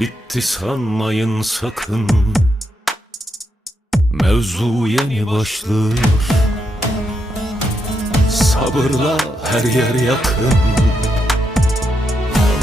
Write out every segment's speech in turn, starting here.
Bitti sanmayın sakın. Mevzu yeni başlıyor. Sabırla her yer yakın.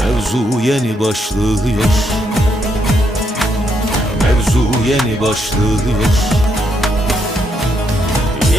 Mevzu yeni başlıyor. Mevzu yeni başlıyor.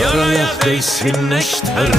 Yaraya değsin neşter.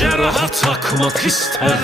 Ceraha takmak ister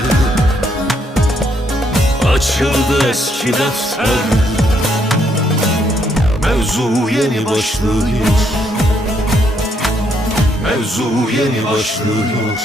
Açıldı eski defter. Mevzu yeni başlıyor. Mevzu yeni başlıyor.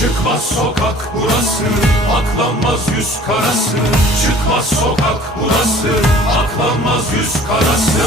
Çıkmaz sokak burası Aklanmaz yüz karası. Çıkmaz sokak burası Aklanmaz yüz karası.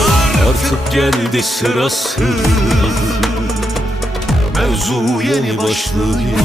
Artık geldi sırası. Mevzu yeni başlıyor